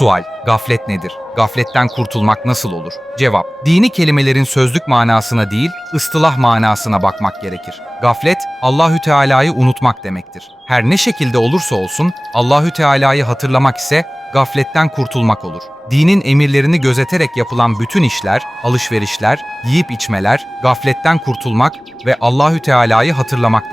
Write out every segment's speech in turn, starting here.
Sual, gaflet nedir? Gafletten kurtulmak nasıl olur? Cevap, dini kelimelerin sözlük manasına değil, ıstılah manasına bakmak gerekir. Gaflet, Allahü Teala'yı unutmak demektir. Her ne şekilde olursa olsun, Allahü Teala'yı hatırlamak ise gafletten kurtulmak olur. Dinin emirlerini gözeterek yapılan bütün işler, alışverişler, yiyip içmeler, gafletten kurtulmak ve Allahü Teala'yı hatırlamak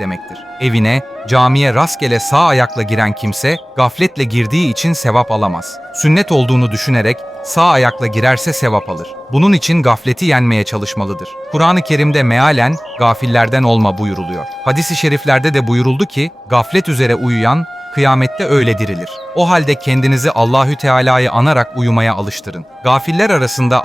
demektir. Evine, camiye rastgele sağ ayakla giren kimse gafletle girdiği için sevap alamaz. Sünnet olduğunu düşünerek sağ ayakla girerse sevap alır. Bunun için gafleti yenmeye çalışmalıdır. Kur'an-ı Kerim'de mealen gafillerden olma buyuruluyor. Hadis-i şeriflerde de buyuruldu ki gaflet üzere uyuyan kıyamette öyle dirilir. O halde kendinizi Allahü Teala'yı anarak uyumaya alıştırın. Gafiller arasında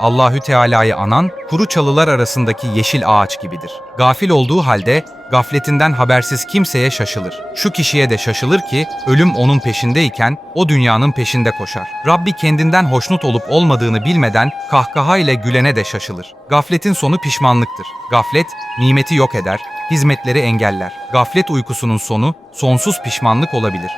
Allahü Teala'yı anan, kuru çalılar arasındaki yeşil ağaç gibidir. Gafil olduğu halde gafletinden habersiz kimseye şaşılır. Şu kişiye de şaşılır ki ölüm onun peşindeyken o dünyanın peşinde koşar. Rabbi kendinden hoşnut olup olmadığını bilmeden kahkaha ile gülene de şaşılır. Gafletin sonu pişmanlıktır. Gaflet nimeti yok eder, hizmetleri engeller. Gaflet uykusunun sonu sonsuz pişmanlık olabilir.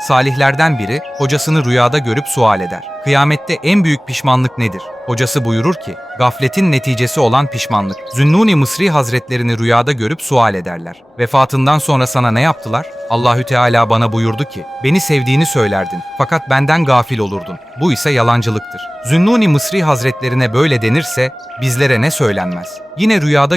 Salihlerden biri hocasını rüyada görüp sual eder. Kıyamette en büyük pişmanlık nedir? Hocası buyurur ki, gafletin neticesi olan pişmanlık. Zünnuni Mısri Hazretlerini rüyada görüp sual ederler. Vefatından sonra sana ne yaptılar? Allahü Teala bana buyurdu ki, beni sevdiğini söylerdin fakat benden gafil olurdun. Bu ise yalancılıktır. Zünnuni Mısri Hazretlerine böyle denirse bizlere ne söylenmez? Yine rüyada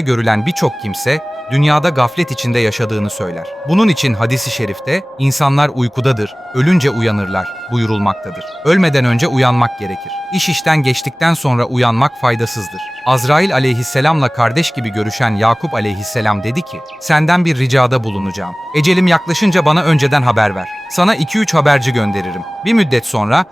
görülen birçok kimse dünyada gaflet içinde yaşadığını söyler. Bunun için hadisi şerifte insanlar uykudadır, ölünce uyanırlar buyurulmaktadır. Ölmeden önce uyanmak gerekir. İş işten geçtikten sonra uyanmak faydasızdır. Azrail aleyhisselamla kardeş gibi görüşen Yakup aleyhisselam dedi ki, senden bir ricada bulunacağım. Ecelim yaklaşınca bana önceden haber ver. Sana 2-3 haberci gönderirim. Bir müddet sonra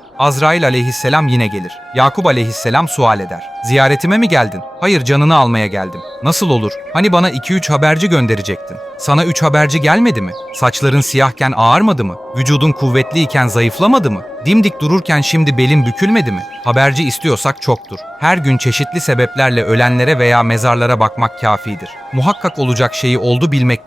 Azrail aleyhisselam yine gelir. Yakup aleyhisselam sual eder. Ziyaretime mi geldin? Hayır canını almaya geldim. Nasıl olur? Hani bana 2-3 haberci gönderecektin. Sana 3 haberci gelmedi mi? Saçların siyahken ağarmadı mı? Vücudun kuvvetliyken zayıflamadı mı? Dimdik dururken şimdi belin bükülmedi mi? Haberci istiyorsak çoktur. Her gün çeşitli sebeplerle ölenlere veya mezarlara bakmak kafidir. Muhakkak olacak şeyi oldu bilmek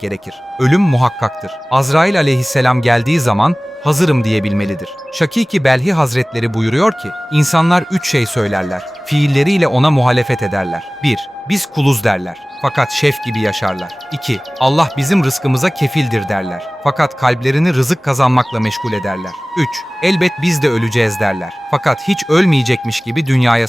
gerekir. Ölüm muhakkaktır. Azrail aleyhisselam geldiği zaman hazırım diyebilmelidir. Şakiki Belhi Hazretleri buyuruyor ki, insanlar üç şey söylerler. Fiilleriyle ona muhalefet ederler. 1. Biz kuluz derler. Fakat şef gibi yaşarlar. 2. Allah bizim rızkımıza kefildir derler. Fakat kalplerini rızık kazanmakla meşgul ederler. 3. Elbet biz de öleceğiz derler. Fakat hiç ölmeyecekmiş gibi dünyaya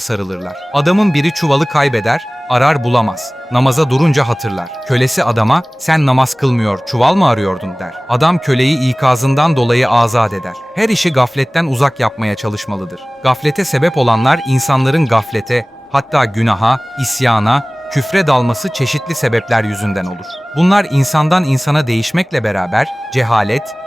sarılırlar. Adamın biri çuvalı kaybeder, arar bulamaz. Namaza durunca hatırlar. Kölesi adama sen namaz kılmıyor çuval mı arıyordun der. Adam köleyi ikazından dolayı azat eder. Her işi gafletten uzak yapmaya çalışmalıdır. Gaflete sebep olanlar insanların gaflete, hatta günaha, isyana, küfre dalması çeşitli sebepler yüzünden olur. Bunlar insandan insana değişmekle beraber cehalet,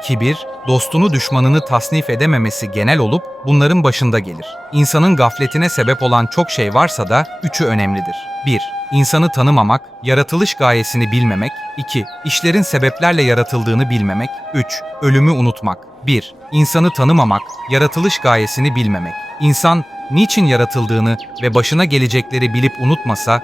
kibir, dostunu düşmanını tasnif edememesi genel olup bunların başında gelir. İnsanın gafletine sebep olan çok şey varsa da üçü önemlidir. 1. İnsanı tanımamak, yaratılış gayesini bilmemek. 2. İşlerin sebeplerle yaratıldığını bilmemek. 3. Ölümü unutmak. 1. İnsanı tanımamak, yaratılış gayesini bilmemek. İnsan niçin yaratıldığını ve başına gelecekleri bilip unutmasa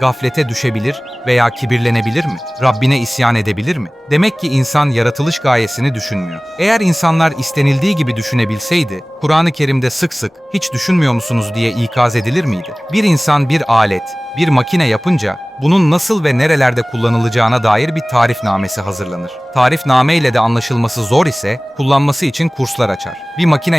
gaflete düşebilir veya kibirlenebilir mi? Rabbine isyan edebilir mi? Demek ki insan yaratılış gayesini düşünmüyor. Eğer insanlar istenildiği gibi düşünebilseydi, Kur'an-ı Kerim'de sık sık hiç düşünmüyor musunuz diye ikaz edilir miydi? Bir insan bir alet, bir makine yapınca bunun nasıl ve nerelerde kullanılacağına dair bir tarifnamesi hazırlanır. Tarifname ile de anlaşılması zor ise kullanması için kurslar açar. Bir makine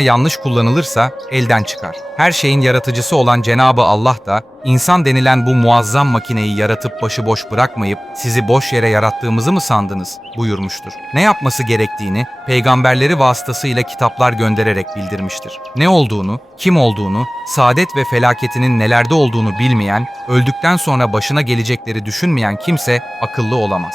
yanlış kullanılırsa elden çıkar. Her şeyin yaratıcısı olan Cenabı Allah da insan denilen bu muazzam makineyi yaratıp başıboş bırakmayıp sizi boş yere yarattığımızı mı sandınız buyurmuştur. Ne yapması gerektiğini peygamberleri vasıtasıyla kitaplar göndererek bildirmiştir. Ne olduğunu, kim olduğunu, saadet ve felaketinin nelerde olduğunu bilmeyen, öldükten sonra başına gelecekleri düşünmeyen kimse akıllı olamaz.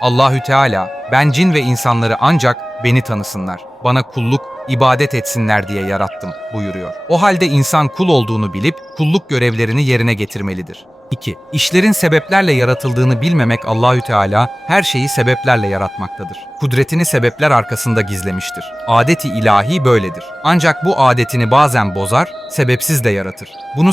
Allahü Teala ben cin ve insanları ancak beni tanısınlar. Bana kulluk, ibadet etsinler diye yarattım buyuruyor. O halde insan kul olduğunu bilip kulluk görevlerini yerine getirmelidir. 2. İşlerin sebeplerle yaratıldığını bilmemek Allahü Teala her şeyi sebeplerle yaratmaktadır. Kudretini sebepler arkasında gizlemiştir. Adeti ilahi böyledir. Ancak bu adetini bazen bozar, sebepsiz de yaratır. Bunu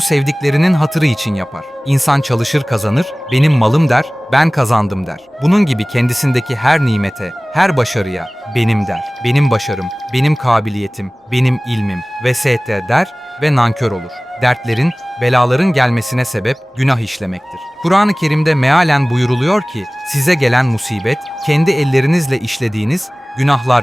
sevdiklerinin hatırı için yapar. İnsan çalışır kazanır, benim malım der, ben kazandım der. Bunun gibi kendisindeki her nimete, her başarıya benim der. Benim başarım, benim kabiliyetim, benim ilmim ve ST der ve nankör olur. Dertlerin, belaların gelmesine sebep günah işlemektir. Kur'an-ı Kerim'de mealen buyuruluyor ki, size gelen musibet, kendi ellerinizle işlediğiniz günahlar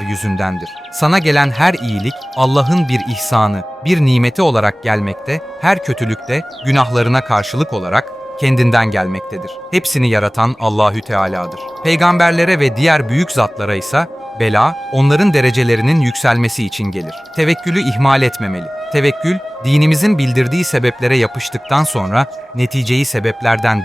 yüzündendir. Sana gelen her iyilik Allah'ın bir ihsanı, bir nimeti olarak gelmekte, her kötülükte günahlarına karşılık olarak kendinden gelmektedir. Hepsini yaratan Allahü Teala'dır. Peygamberlere ve diğer büyük zatlara ise bela onların derecelerinin yükselmesi için gelir. Tevekkülü ihmal etmemeli. Tevekkül, dinimizin bildirdiği sebeplere yapıştıktan sonra neticeyi sebeplerden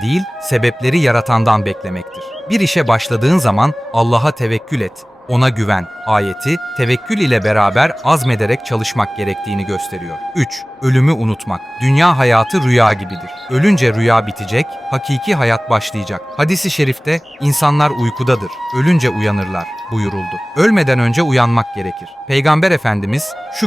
değil, sebepleri yaratandan beklemektir. Bir işe başladığın zaman Allah'a tevekkül et, ona güven ayeti tevekkül ile beraber azmederek çalışmak gerektiğini gösteriyor. 3. Ölümü unutmak. Dünya hayatı rüya gibidir. Ölünce rüya bitecek, hakiki hayat başlayacak. Hadisi şerifte insanlar uykudadır, ölünce uyanırlar buyuruldu. Ölmeden önce uyanmak gerekir. Peygamber Efendimiz şu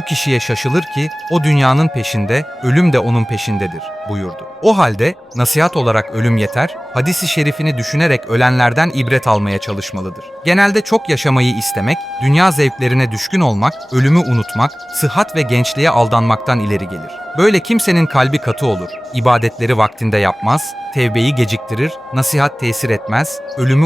kişiye şaşılır ki o dünyanın peşinde, ölüm de onun peşindedir buyurdu. O halde nasihat olarak ölüm yeter, hadisi şerifini düşünerek ölenlerden ibret almaya çalışmalıdır. Genelde çok yaşamayı istemek, dünya zevklerine düşkün olmak, ölümü unutmak, sıhhat ve gençliğe aldanmaktan ileri gelir. Böyle kimsenin kalbi katı olur, ibadetleri vaktinde yapmaz, tevbeyi geciktirir, nasihat tesir etmez, ölümü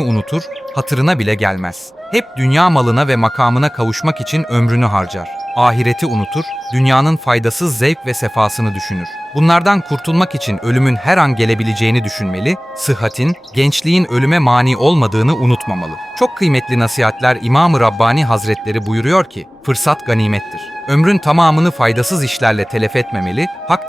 unutur, hatırına bile gelmez. Hep dünya malına ve makamına kavuşmak için ömrünü harcar. Ahireti unutur, dünyanın faydasız zevk ve sefasını düşünür. Bunlardan kurtulmak için ölümün her an gelebileceğini düşünmeli, sıhhatin, gençliğin ölüme mani olmadığını unutmamalı. Çok kıymetli nasihatler İmam-ı Rabbani Hazretleri buyuruyor ki, fırsat ganimettir. Ömrün tamamını faydasız işlerle telef etmemeli, Hak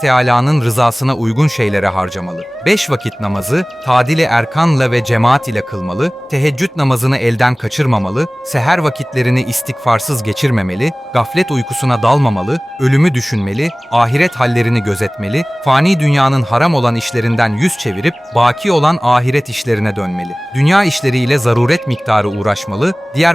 Teâlâ'nın rızasına uygun şeylere harcamalı. Beş vakit namazı, tadili erkanla ve cemaat ile kılmalı, teheccüd namazını elden kaçırmamalı, seher vakitlerini istikfarsız geçirmemeli, gaflet uykusuna dalmamalı, ölümü düşünmeli, ahiret hallerini gözetmeli, fani dünyanın haram olan işlerinden yüz çevirip baki olan ahiret işlerine dönmeli. Dünya işleriyle zaruret miktarı uğraşmalı, diğer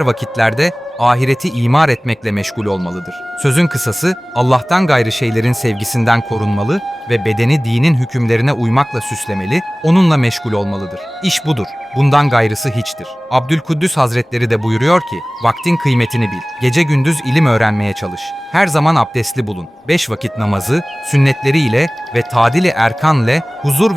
vakitlerde ahireti imar etmekle meşgul olmalıdır. Sözün kısası Allah'tan gayrı şeylerin sevgisinden korunmalı ve bedeni dinin hükümlerine uymakla süslemeli, onunla meşgul olmalıdır. İş budur. Bundan gayrısı hiçtir. Abdülkuddüs Hazretleri de buyuruyor ki, vaktin kıymetini bil. Gece gündüz ilim öğrenmeye çalış. Her zaman abdestli bulun. Beş vakit namazı, sünnetleriyle ve tadili erkanle, huzur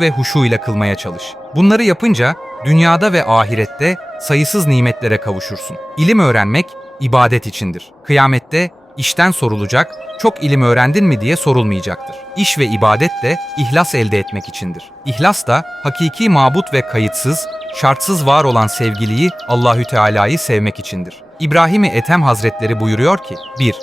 ve huşu ile kılmaya çalış. Bunları yapınca dünyada ve ahirette sayısız nimetlere kavuşursun. İlim öğrenmek ibadet içindir. Kıyamette işten sorulacak, çok ilim öğrendin mi diye sorulmayacaktır. İş ve ibadet de ihlas elde etmek içindir. İhlas da hakiki mabut ve kayıtsız, şartsız var olan sevgiliyi Allahü Teala'yı sevmek içindir. İbrahim-i Ethem Hazretleri buyuruyor ki, 1.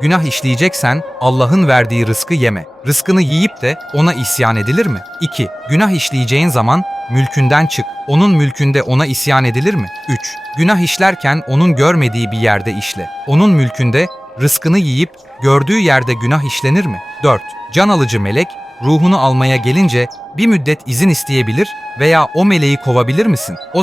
Günah işleyeceksen Allah'ın verdiği rızkı yeme. Rızkını yiyip de ona isyan edilir mi? 2. Günah işleyeceğin zaman mülkünden çık. Onun mülkünde ona isyan edilir mi? 3. Günah işlerken onun görmediği bir yerde işle. Onun mülkünde rızkını yiyip gördüğü yerde günah işlenir mi? 4. Can alıcı melek ruhunu almaya gelince bir müddet izin isteyebilir veya o meleği kovabilir misin? O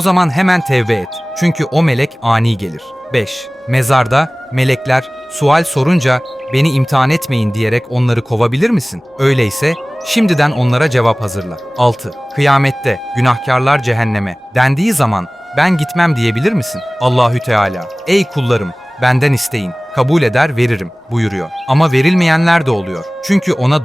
zaman hemen tevbe et. Çünkü o melek ani gelir. 5. Mezarda melekler sual sorunca beni imtihan etmeyin diyerek onları kovabilir misin? Öyleyse şimdiden onlara cevap hazırla. 6. Kıyamette günahkarlar cehenneme dendiği zaman ben gitmem diyebilir misin? Allahü Teala ey kullarım benden isteyin kabul eder veririm buyuruyor. Ama verilmeyenler de oluyor. Çünkü ona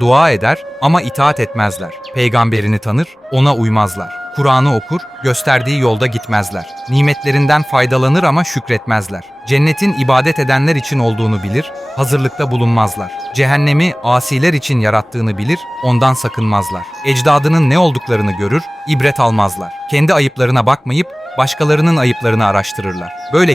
dua eder ama itaat etmezler. Peygamberini tanır, ona uymazlar. Kur'an'ı okur, gösterdiği yolda gitmezler. Nimetlerinden faydalanır ama şükretmezler. Cennetin ibadet edenler için olduğunu bilir, hazırlıkta bulunmazlar. Cehennemi asiler için yarattığını bilir, ondan sakınmazlar. Ecdadının ne olduklarını görür, ibret almazlar. Kendi ayıplarına bakmayıp başkalarının ayıplarını araştırırlar. Böyle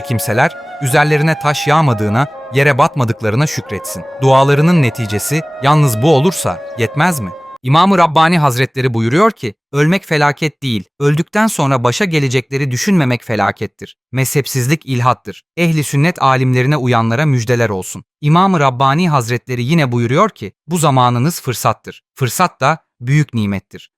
kimseler üzerlerine taş yağmadığına, yere batmadıklarına şükretsin. Dualarının neticesi yalnız bu olursa yetmez mi? İmam-ı Rabbani Hazretleri buyuruyor ki, ölmek felaket değil, öldükten sonra başa gelecekleri düşünmemek felakettir. Mezhepsizlik ilhattır. Ehli sünnet alimlerine uyanlara müjdeler olsun. İmam-ı Rabbani Hazretleri yine buyuruyor ki, bu zamanınız fırsattır. Fırsat da büyük nimettir.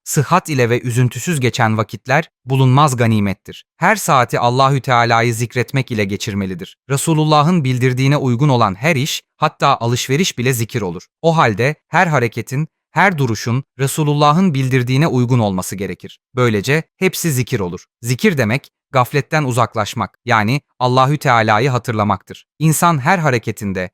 Sıhhat ile ve üzüntüsüz geçen vakitler bulunmaz ganimettir. Her saati Allahü Teala'yı zikretmek ile geçirmelidir. Resulullah'ın bildirdiğine uygun olan her iş, hatta alışveriş bile zikir olur. O halde her hareketin, her duruşun Resulullah'ın bildirdiğine uygun olması gerekir. Böylece hepsi zikir olur. Zikir demek gafletten uzaklaşmak yani Allahü Teala'yı hatırlamaktır. İnsan her hareketinde,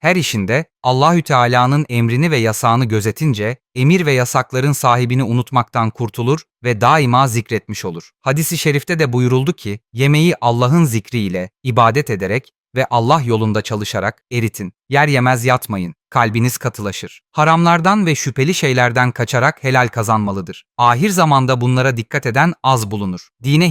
her işinde Allahü Teala'nın emrini ve yasağını gözetince emir ve yasakların sahibini unutmaktan kurtulur ve daima zikretmiş olur. Hadisi şerifte de buyuruldu ki yemeği Allah'ın zikriyle ibadet ederek ve Allah yolunda çalışarak eritin. Yer yemez yatmayın. Kalbiniz katılaşır. Haramlardan ve şüpheli şeylerden kaçarak helal kazanmalıdır. Ahir zamanda bunlara dikkat eden az bulunur. Dine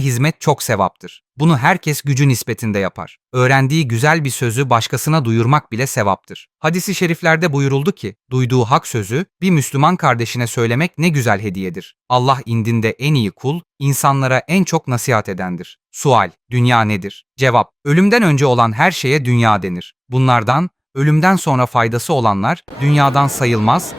hizmet çok sevaptır. Bunu herkes gücü nispetinde yapar. Öğrendiği güzel bir sözü başkasına duyurmak bile sevaptır. Hadisi şeriflerde buyuruldu ki, duyduğu hak sözü bir Müslüman kardeşine söylemek ne güzel hediyedir. Allah indinde en iyi kul, insanlara en çok nasihat edendir. Sual, dünya nedir? Cevap, ölümden önce olan her şeye dünya denir. Bunlardan ölümden sonra faydası olanlar dünyadan sayılmaz,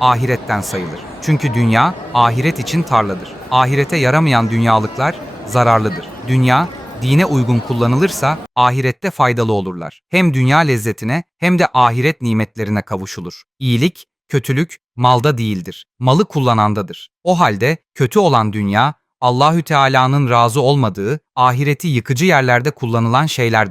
ahiretten sayılır. Çünkü dünya ahiret için tarladır. Ahirete yaramayan dünyalıklar zararlıdır. Dünya dine uygun kullanılırsa ahirette faydalı olurlar. Hem dünya lezzetine hem de ahiret nimetlerine kavuşulur. İyilik, kötülük malda değildir. Malı kullanandadır. O halde kötü olan dünya Allahü Teala'nın razı olmadığı, ahireti yıkıcı yerlerde kullanılan şeyler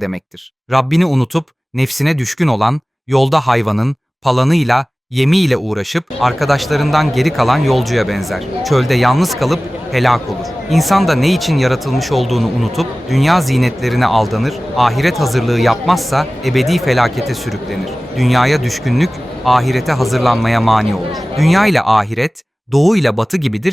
demektir. Rabbini unutup nefsine düşkün olan, yolda hayvanın palanıyla, yemiyle uğraşıp arkadaşlarından geri kalan yolcuya benzer. Çölde yalnız kalıp helak olur. İnsan da ne için yaratılmış olduğunu unutup dünya zinetlerine aldanır, ahiret hazırlığı yapmazsa ebedi felakete sürüklenir. Dünyaya düşkünlük ahirete hazırlanmaya mani olur. Dünya ile ahiret, doğu ile batı gibidir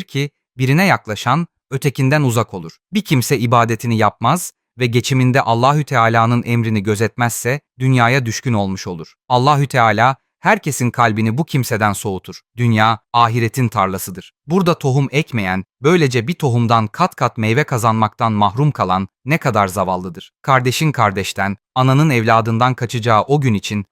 ki birine yaklaşan ötekinden uzak olur. Bir kimse ibadetini yapmaz ve geçiminde Allahü Teala'nın emrini gözetmezse dünyaya düşkün olmuş olur. Allahü Teala herkesin kalbini bu kimseden soğutur. Dünya ahiretin tarlasıdır. Burada tohum ekmeyen, böylece bir tohumdan kat kat meyve kazanmaktan mahrum kalan ne kadar zavallıdır. Kardeşin kardeşten, ananın evladından kaçacağı o gün için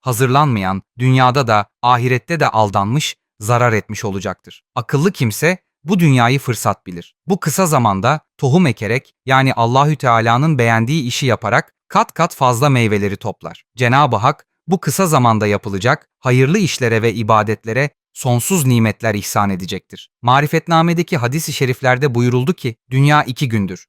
hazırlanmayan, dünyada da ahirette de aldanmış, zarar etmiş olacaktır. Akıllı kimse bu dünyayı fırsat bilir. Bu kısa zamanda tohum ekerek yani Allahü Teala'nın beğendiği işi yaparak kat kat fazla meyveleri toplar. Cenab-ı Hak bu kısa zamanda yapılacak hayırlı işlere ve ibadetlere sonsuz nimetler ihsan edecektir. Marifetnamedeki hadis-i şeriflerde buyuruldu ki dünya iki gündür.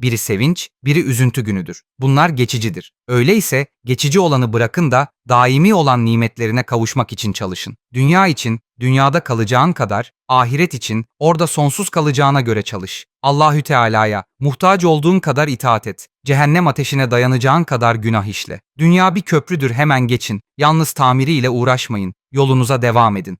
Biri sevinç, biri üzüntü günüdür. Bunlar geçicidir. Öyleyse geçici olanı bırakın da daimi olan nimetlerine kavuşmak için çalışın. Dünya için dünyada kalacağın kadar ahiret için orada sonsuz kalacağına göre çalış. Allahü Teala'ya muhtaç olduğun kadar itaat et. Cehennem ateşine dayanacağın kadar günah işle. Dünya bir köprüdür hemen geçin. Yalnız tamiriyle uğraşmayın. Yolunuza devam edin.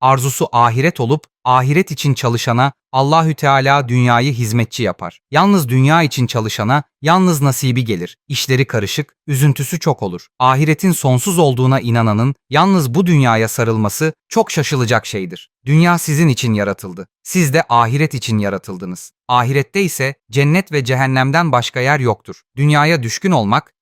Arzusu ahiret olup ahiret için çalışana Allahü Teala dünyayı hizmetçi yapar. Yalnız dünya için çalışana yalnız nasibi gelir. İşleri karışık, üzüntüsü çok olur. Ahiretin sonsuz olduğuna inananın yalnız bu dünyaya sarılması çok şaşılacak şeydir. Dünya sizin için yaratıldı. Siz de ahiret için yaratıldınız. Ahirette ise cennet ve cehennemden başka yer yoktur. Dünyaya düşkün olmak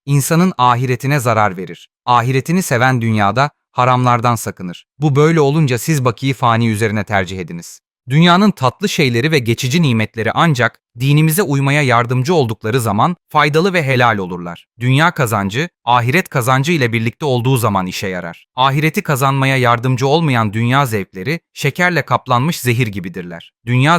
insanın ahiretine zarar verir. Ahiretini seven dünyada haramlardan sakınır. Bu böyle olunca siz bakiyi fani üzerine tercih ediniz. Dünyanın tatlı şeyleri ve geçici nimetleri ancak dinimize uymaya yardımcı oldukları zaman faydalı ve helal olurlar. Dünya kazancı, ahiret kazancı ile birlikte olduğu zaman işe yarar. Ahireti kazanmaya yardımcı olmayan dünya zevkleri şekerle kaplanmış zehir gibidirler. Dünya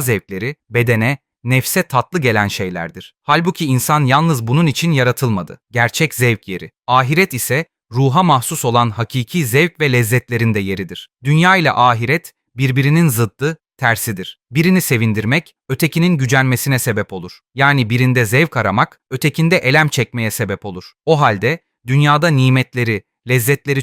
zevkleri bedene, nefse tatlı gelen şeylerdir. Halbuki insan yalnız bunun için yaratılmadı. Gerçek zevk yeri. Ahiret ise ruha mahsus olan hakiki zevk ve lezzetlerin de yeridir. Dünya ile ahiret birbirinin zıddı, tersidir. Birini sevindirmek, ötekinin gücenmesine sebep olur. Yani birinde zevk aramak, ötekinde elem çekmeye sebep olur. O halde dünyada nimetleri, lezzetleri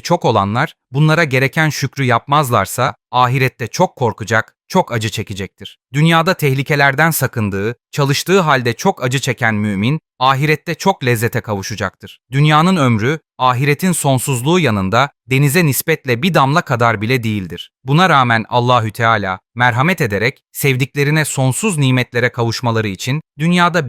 çok olanlar bunlara gereken şükrü yapmazlarsa ahirette çok korkacak, çok acı çekecektir. Dünyada tehlikelerden sakındığı, çalıştığı halde çok acı çeken mümin ahirette çok lezzete kavuşacaktır. Dünyanın ömrü ahiretin sonsuzluğu yanında denize nispetle bir damla kadar bile değildir. Buna rağmen Allahü Teala merhamet ederek sevdiklerine sonsuz nimetlere kavuşmaları için dünyada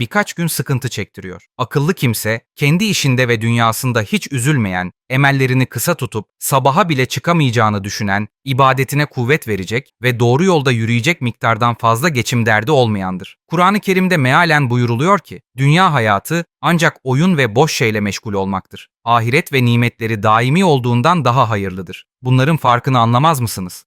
birkaç gün sıkıntı çektiriyor. Akıllı kimse kendi işinde ve dünyasında hiç üzülmeyen, emellerini kısa tutup sabaha bile çıkamayacağını düşünen, ibadetine kuvvet verecek ve doğru yolda yürüyecek miktardan fazla geçim derdi olmayandır. Kur'an-ı Kerim'de mealen buyuruluyor ki, dünya hayatı ancak oyun ve boş şeyle meşgul olmaktır. Ahiret ve nimetleri daimi olduğundan daha hayırlıdır. Bunların farkını anlamaz mısınız?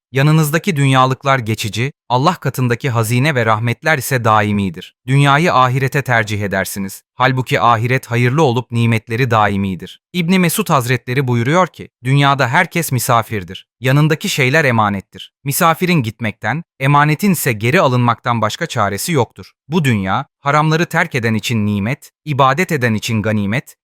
Yanınızdaki dünyalıklar geçici, Allah katındaki hazine ve rahmetler ise daimidir. Dünyayı ahirete tercih edersiniz. Halbuki ahiret hayırlı olup nimetleri daimidir. İbni Mesud Hazretleri buyuruyor ki, dünyada herkes misafirdir. Yanındaki şeyler emanettir. Misafirin gitmekten, emanetin ise geri alınmaktan başka çaresi yoktur. Bu dünya, haramları terk eden için nimet, ibadet eden için ganimet,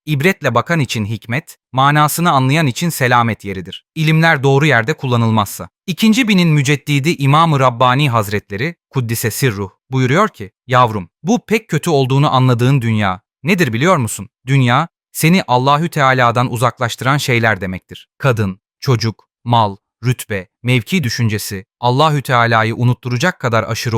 ibretle bakan için hikmet, manasını anlayan için selamet yeridir. İlimler doğru yerde kullanılmazsa. İkinci binin müceddidi İmam-ı Rabbani Hazretleri, Kuddise Sirruh, buyuruyor ki, Yavrum, bu pek kötü olduğunu anladığın dünya. Nedir biliyor musun? Dünya, seni Allahü Teala'dan uzaklaştıran şeyler demektir. Kadın, çocuk, mal, rütbe, mevki düşüncesi Allahü Teala'yı unutturacak kadar aşırı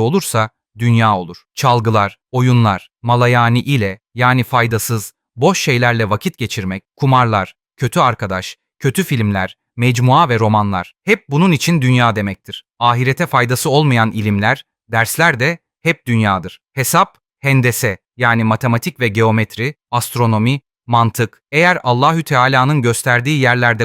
olursa dünya olur. Çalgılar, oyunlar, malayani ile yani faydasız, boş şeylerle vakit geçirmek, kumarlar, kötü arkadaş, kötü filmler, mecmua ve romanlar hep bunun için dünya demektir. Ahirete faydası olmayan ilimler, dersler de hep dünyadır. Hesap, hendese yani matematik ve geometri, astronomi, mantık eğer Allahü Teala'nın gösterdiği yerlerde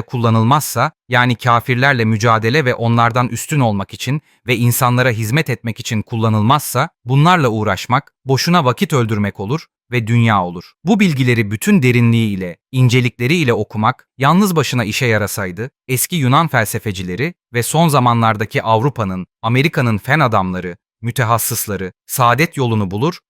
kullanılmazsa yani kafirlerle mücadele ve onlardan üstün olmak için ve insanlara hizmet etmek için kullanılmazsa bunlarla uğraşmak boşuna vakit öldürmek olur ve dünya olur. Bu bilgileri bütün derinliğiyle, incelikleriyle okumak yalnız başına işe yarasaydı, eski Yunan felsefecileri ve son zamanlardaki Avrupa'nın, Amerika'nın fen adamları, mütehassısları saadet yolunu bulur,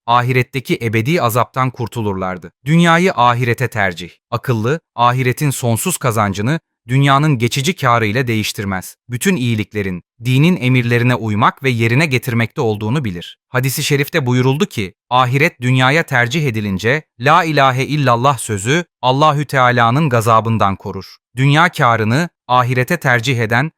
ahiretteki ebedi azaptan kurtulurlardı. Dünyayı ahirete tercih. Akıllı, ahiretin sonsuz kazancını dünyanın geçici kârı ile değiştirmez. Bütün iyiliklerin, dinin emirlerine uymak ve yerine getirmekte olduğunu bilir. Hadisi şerifte buyuruldu ki, ahiret dünyaya tercih edilince, La ilahe illallah sözü Allahü Teala'nın gazabından korur. Dünya kârını ahirete tercih eden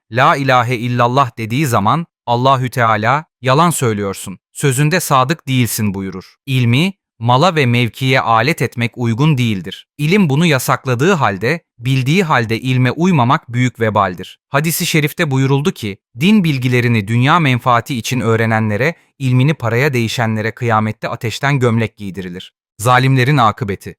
La ilahe illallah dediği zaman Allahü Teala yalan söylüyorsun, sözünde sadık değilsin buyurur. İlmi, mala ve mevkiye alet etmek uygun değildir. İlim bunu yasakladığı halde, bildiği halde ilme uymamak büyük vebaldir. Hadisi şerifte buyuruldu ki, din bilgilerini dünya menfaati için öğrenenlere, ilmini paraya değişenlere kıyamette ateşten gömlek giydirilir. Zalimlerin akıbeti,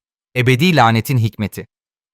ebedi lanetin hikmeti.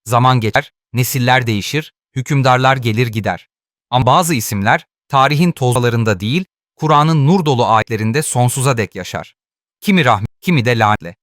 Zaman geçer, nesiller değişir, hükümdarlar gelir gider. Ama bazı isimler, tarihin tozlarında değil, Kur'an'ın nur dolu ayetlerinde sonsuza dek yaşar. Kimi rahmet, kimi de lanetle.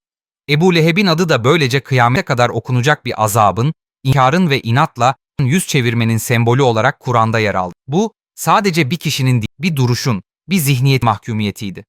Ebu Leheb'in adı da böylece kıyamete kadar okunacak bir azabın, inkarın ve inatla yüz çevirmenin sembolü olarak Kur'an'da yer aldı. Bu, sadece bir kişinin değil, bir duruşun, bir zihniyet mahkumiyetiydi.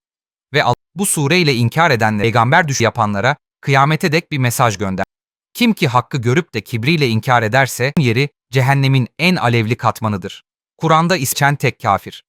Ve Allah, bu sureyle inkar edenle peygamber düşü yapanlara kıyamete dek bir mesaj gönder. Kim ki hakkı görüp de kibriyle inkar ederse yeri cehennemin en alevli katmanıdır. Kur'an'da isçen tek kafir.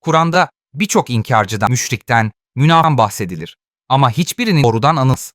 Kur'an'da birçok inkarcıdan, müşrikten, münafıktan bahsedilir. Ama hiçbirinin doğrudan anılmaz.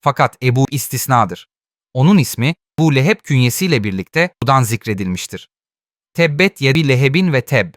Fakat Ebu istisnadır. Onun ismi bu Leheb künyesiyle birlikte buradan zikredilmiştir. Tebbet yedi Lehebin ve Teb.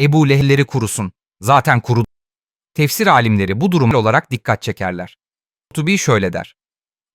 Ebu Lehebleri kurusun. Zaten kuru. Tefsir alimleri bu durum olarak dikkat çekerler. Tubi şöyle der.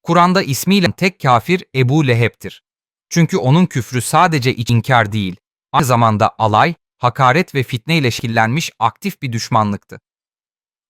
Kur'an'da ismiyle tek kafir Ebu Leheb'tir. Çünkü onun küfrü sadece iç inkar değil, aynı zamanda alay, hakaret ve fitne ile şekillenmiş aktif bir düşmanlıktı.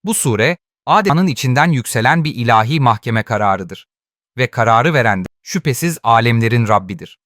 Bu sure, Adem'in içinden yükselen bir ilahi mahkeme kararıdır. Ve kararı veren de şüphesiz alemlerin Rabbidir.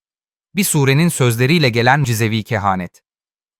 Bir surenin sözleriyle gelen cizevi kehanet.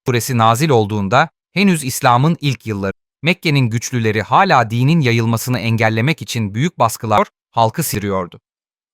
Suresi nazil olduğunda henüz İslam'ın ilk yılları, Mekke'nin güçlüleri hala dinin yayılmasını engellemek için büyük baskılar halkı siriyordu.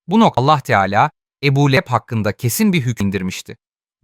Bu nokta Allah Teala Ebu Leheb hakkında kesin bir hüküm indirmişti.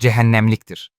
Cehennemliktir.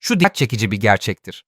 Şu dikkat çekici bir gerçektir.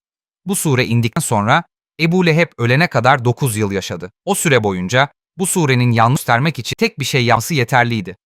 Bu sure indikten sonra Ebu Leheb ölene kadar 9 yıl yaşadı. O süre boyunca bu surenin yanlış göstermek için tek bir şey yapması yeterliydi.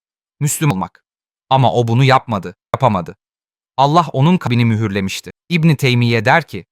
Müslüm olmak. Ama o bunu yapmadı, yapamadı. Allah onun kabini mühürlemişti. İbni Teymiye der ki,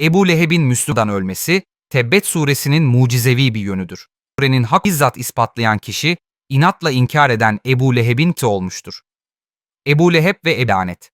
Ebu Leheb'in Müslüman ölmesi, Tebbet suresinin mucizevi bir yönüdür. Surenin hak bizzat ispatlayan kişi, inatla inkar eden Ebu Leheb'in ti olmuştur. Ebu Leheb ve Ebanet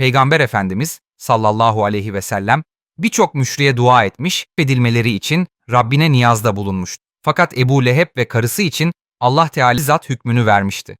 Peygamber Efendimiz sallallahu aleyhi ve sellem birçok müşriye dua etmiş, edilmeleri için Rabbine niyazda bulunmuş. Fakat Ebu Leheb ve karısı için Allah Teala zat hükmünü vermişti.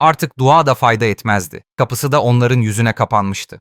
Artık dua da fayda etmezdi. Kapısı da onların yüzüne kapanmıştı.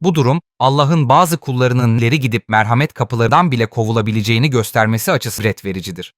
Bu durum, Allah'ın bazı kullarının ileri gidip merhamet kapılarından bile kovulabileceğini göstermesi açısı ret vericidir.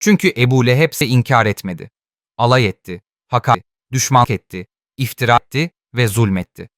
Çünkü Ebu Leheb ise inkar etmedi. Alay etti, hakaret, düşmanlık etti, iftira etti ve zulmetti.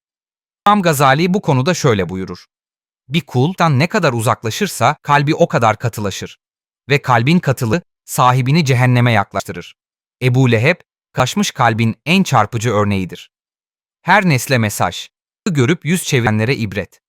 İmam Gazali bu konuda şöyle buyurur. Bir kuldan ne kadar uzaklaşırsa kalbi o kadar katılaşır. Ve kalbin katılı sahibini cehenneme yaklaştırır. Ebu Leheb, kaşmış kalbin en çarpıcı örneğidir. Her nesle mesaj, görüp yüz çevirenlere ibret.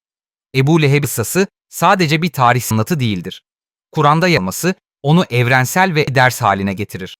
Ebu Leheb kıssası sadece bir tarih anlatı değildir. Kur'an'da yazılması onu evrensel ve ders haline getirir.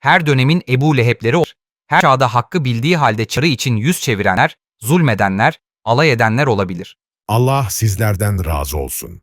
Her dönemin Ebu Leheb'leri olur. Her çağda hakkı bildiği halde çarı için yüz çevirenler, zulmedenler, alay edenler olabilir. Allah sizlerden razı olsun.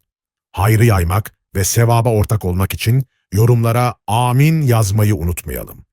Hayrı yaymak ve sevaba ortak olmak için yorumlara amin yazmayı unutmayalım.